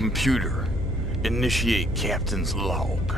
Computer, initiate captain's log.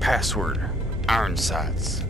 Password, Ironsides.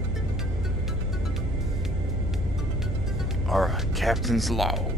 Alright, captain's log.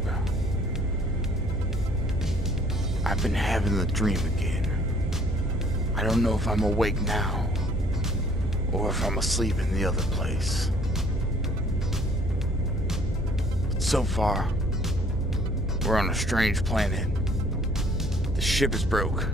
I've been having the dream again. I don't know if I'm awake now, or if I'm asleep in the other place. But so far, we're on a strange planet. Ship is broke.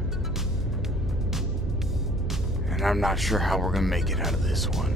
And I'm not sure how we're gonna make it out of this one.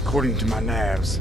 According to my navs,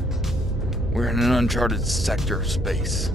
we're in an uncharted sector of space.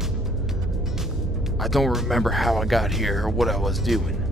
I don't remember how I got here or what I was doing.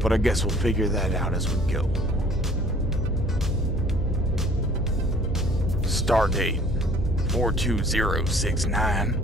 But I guess we'll figure that out as we go. Stardate 42069.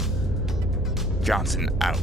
Johnson out.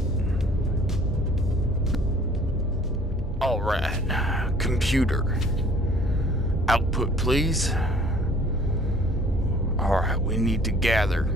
Alright, computer. Output, please. Alright, we need to gather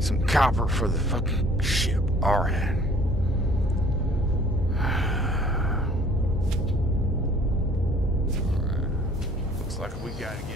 some copper for the fucking ship. Alright. Looks like we gotta get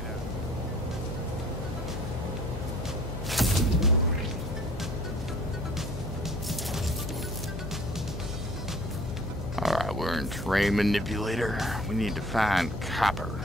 terrain manipulator. We need to find copper.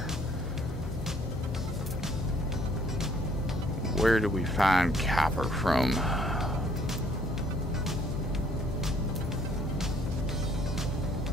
Where do we find copper from?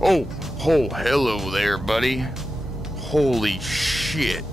Oh, oh, hello there, buddy. Holy shit.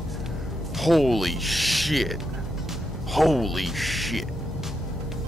Holy shit. Holy shit.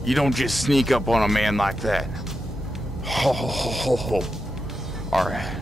You don't just sneak up on a man like that. Ho ho ho ho ho. Alright.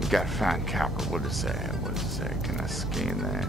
We gotta find copper. What is that? What is that? Can I scan that?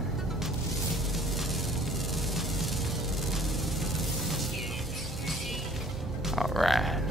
Alright.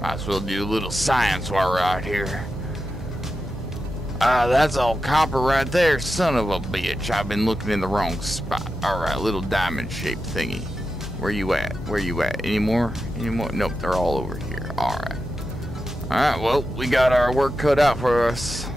Might as well do a little science while we're out here. Ah, that's all copper right there, son of a bitch. I've been looking in the wrong spot. Alright, little diamond shaped thingy. Where you at? Where you at? Any more? Any more? Nope, they're all over here. Alright. Alright, well, we got our work cut out for us.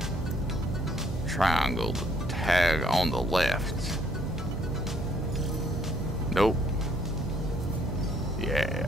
Triangle tag on the left. Nope. Yeah.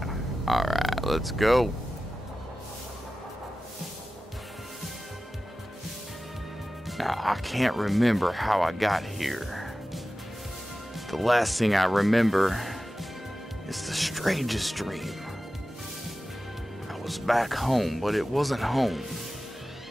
Alright, let's go. Now, I can't remember how I got here. The last thing I remember is the strangest dream. Back home, but it wasn't home.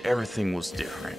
Everything was different.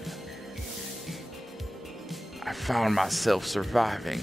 I found myself surviving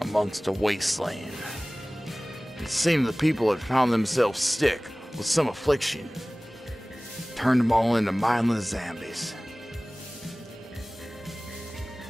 amongst a wasteland. It seemed the people had found themselves sick with some affliction, turned them all into mindless zombies.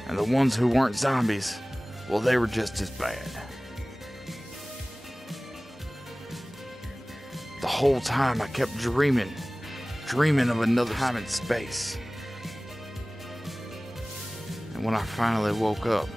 And the ones who weren't zombies, well, they were just as bad. The whole time I kept dreaming, dreaming of another time in space. And when I finally woke up,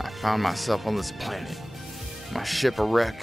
I found myself on this planet. My ship a wreck.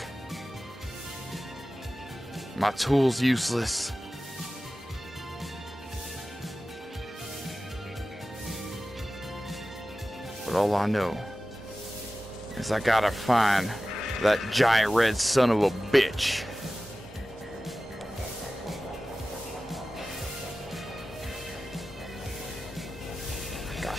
My tools useless. But all I know is I gotta find that giant red son of a bitch.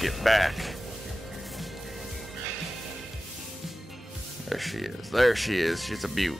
Get back. There she is. There she is. She's a beaut.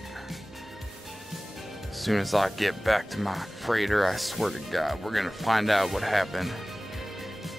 As soon as I get back to my freighter, I swear to God, we're gonna find out what happened.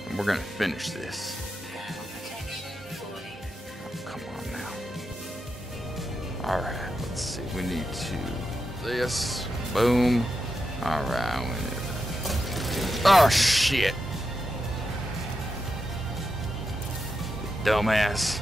And we're gonna finish this. Come on now. Alright, let's see. We need to this. Boom. Alright. Oh shit. Dumbass.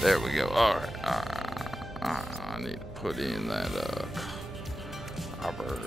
There we go. Alright, alright. Uh, alright. Uh, I need to put in that uh copper.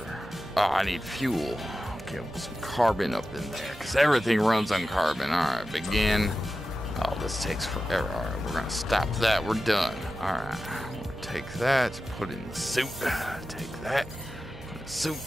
Oh, I need fuel. Okay, put some carbon up in there. Cause everything runs on carbon. Alright, begin. Oh, this takes forever. Alright, we're gonna stop that. We're done. Alright. take that. Put in the suit. Take that. Put in the suit.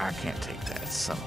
I can't take that son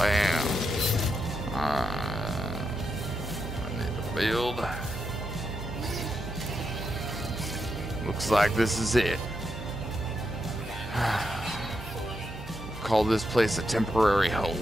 Bam. Alright. I need to build. Looks like this is it. Call this place a temporary home.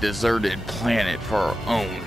Deserted planet for our own.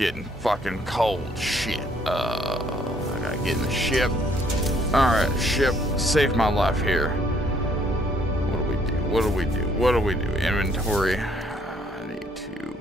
Getting fucking cold. Shit. Uh, I gotta get in the ship. Alright, ship. Save my life here. What do we do? What do we do? What do we do? Inventory. I need to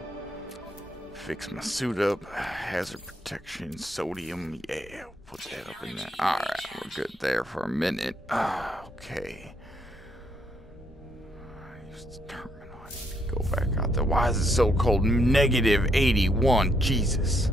fix my suit up. Hazard protection, sodium. Yeah, put that up in there. Alright, we're good there for a minute. Ah, okay. Go back out there. Why is it so cold? Negative 81. Jesus.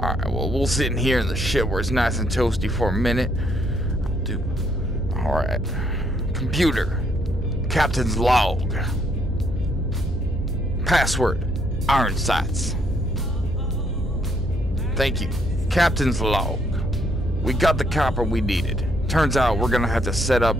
Alright, well, we'll sit in here in the ship where it's nice and toasty for a minute. I'll do. Alright. Computer. Captain's log. Password. Iron sights. Thank you. Captain's log. We got the copper we needed. Turns out we're gonna have to set up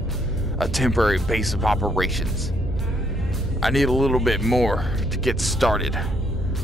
a temporary base of operations. I need a little bit more to get started.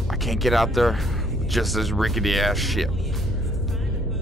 I can't get out there with just this rickety ass ship.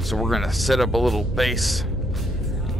So we're gonna set up a little base,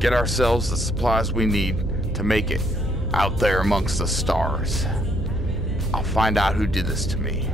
get ourselves the supplies we need to make it out there amongst the stars. I'll find out who did this to me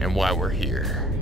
and why we're here.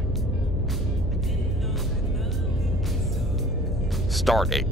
Stardate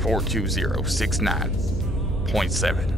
42069.7.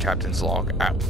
Captain's log out.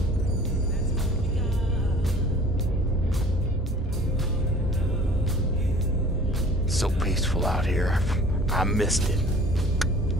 So peaceful out here. I missed it.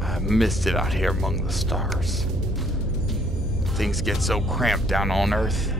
I missed it out here among the stars. Things get so cramped down on Earth.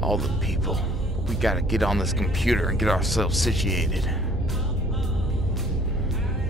All the people. We gotta get on this computer and get ourselves situated.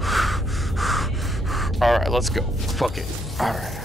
Alright, let's go. Fuck it. Alright.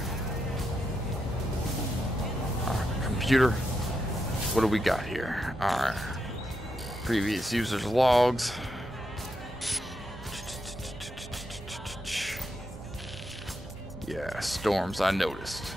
Computer. What do we got here? Alright. Previous users logs. Yeah, storms, I noticed.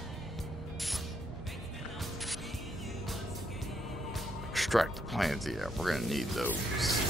Extract the plans, yeah, we're gonna need those.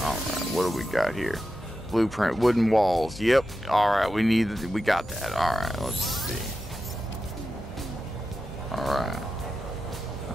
Alright, what do we got here? Blueprint, wooden walls, yep. Alright, we need, we got that. Alright, let's see.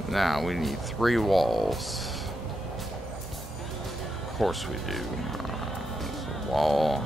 Now we need three walls. Of course we do. Uh, wall.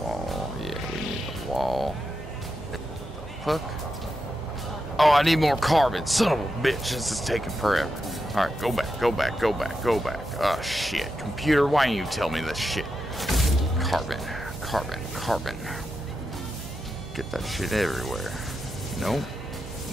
Wall, yeah, we need a wall fuck? Oh, I need more carbon. Son of a bitch, this is taking forever. Alright, go back, go back, go back, go back. Oh, shit. Computer, why didn't you tell me this shit? Carbon, carbon, carbon. Get that shit everywhere. Nope.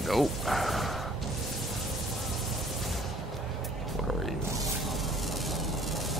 Nope.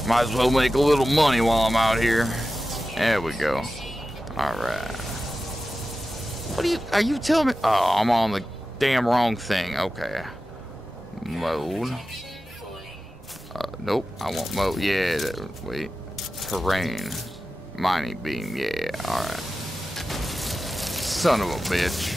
Might as well make a little money while I'm out here. There we go. Alright. What are you, are you telling me? Oh, I'm on the damn wrong thing. Okay. Mode. Uh, nope, I want mode. Yeah, that, wait. Terrain. Mining beam, yeah, alright. Son of a bitch.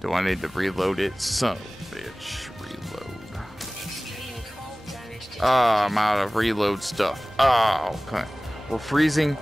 Do I need to reload it? Son of a bitch. Reload. Ah, I'm out of reload stuff. Oh, okay. We're freezing.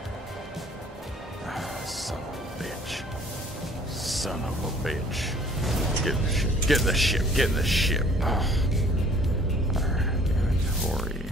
Ah, son of a bitch. Son of a bitch. Get in the ship. Get in the ship. Get in the ship. Oh. Inventory.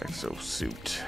Exosuit.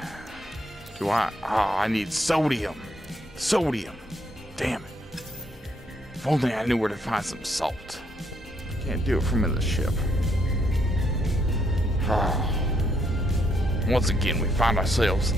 Do I? Oh, I need sodium. Sodium. Damn it. If only I knew where to find some salt. Can't do it from in the ship. Once again, we find ourselves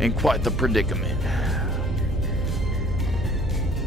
in quite the predicament.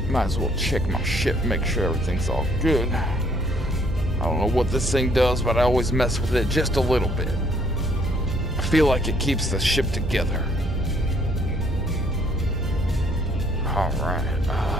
Might as well check my ship, make sure everything's all good. I don't know what this thing does, but I always mess with it just a little bit. I feel like it keeps the ship together. All right. Uh,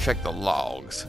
Check the logs.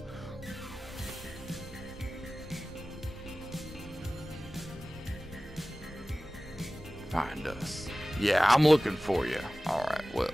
Find us. Yeah, I'm looking for you. All right, well.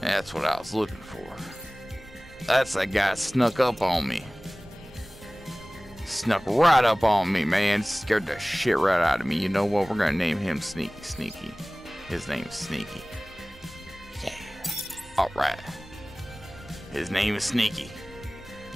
That's what I was looking for. That's that guy snuck up on me. Snuck right up on me, man. Scared the shit right out of me. You know what? We're gonna name him Sneaky Sneaky. His name's Sneaky. Yeah. Alright. His name is Sneaky.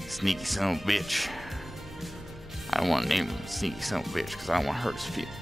Sneaky son of a bitch. I don't want to name him Sneaky son of a bitch because I don't want to hurt his feelings.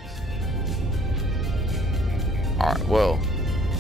Alright, well,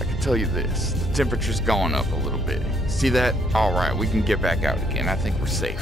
I can tell you this. The temperature's gone up a little bit. See that? Alright, we can get back out again. I think we're safe.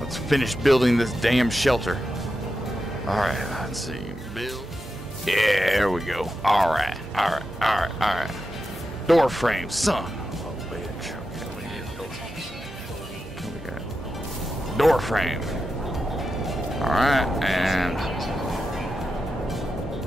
Let's finish building this damn shelter. Alright, let's see. Build. Yeah, there we go. Alright, alright, alright, alright. Door frame, son. Door frame. Alright, and.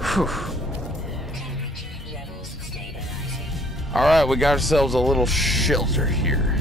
Whew. Alright, we got ourselves a little shelter here.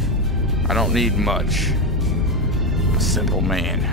I don't need much. I'm a simple man.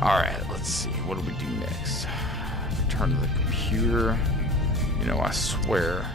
Alright, let's see. What do we do next? Return to the computer. You know, I swear.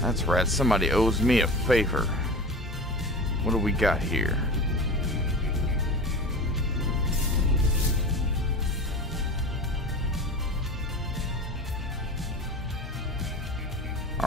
That's right, somebody owes me a favor. What do we got here?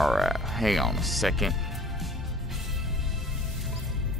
Alright, hang on a second.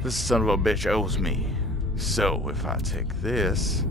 This son of a bitch owes me. So, if I take this...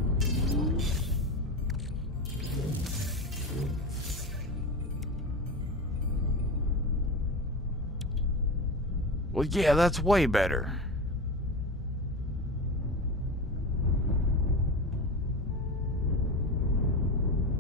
Well, yeah, that's way better.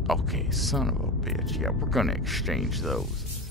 Okay, son of a bitch. Yeah, we're gonna exchange those.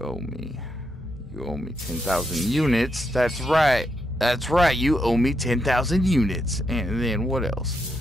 You owe me. You owe me 10,000 units. That's right. That's right. You owe me 10,000 units. And then what else?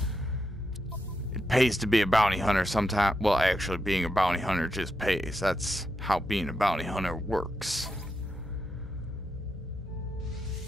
It pays to be a bounty hunter sometimes. Well, actually, being a bounty hunter just pays. That's how being a bounty hunter works.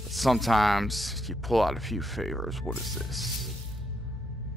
But sometimes you pull out a few favors. What is this?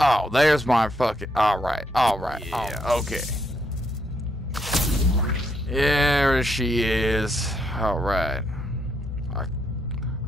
Oh, there's my fucking. All right. All right. Yeah. okay. There she is. All right.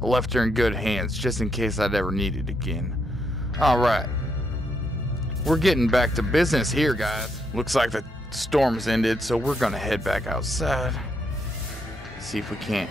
I left her in good hands just in case I'd ever need it again. All right. We're getting back to business here, guys. Looks like the storm's ended, so we're gonna head back outside. See if we can't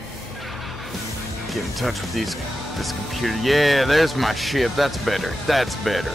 get in touch with these this computer. Yeah, there's my ship. That's better. That's better.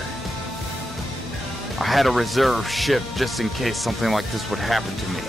I had a reserve ship just in case something like this would happen to me.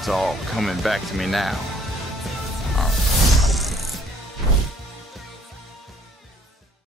It's all coming back to me now.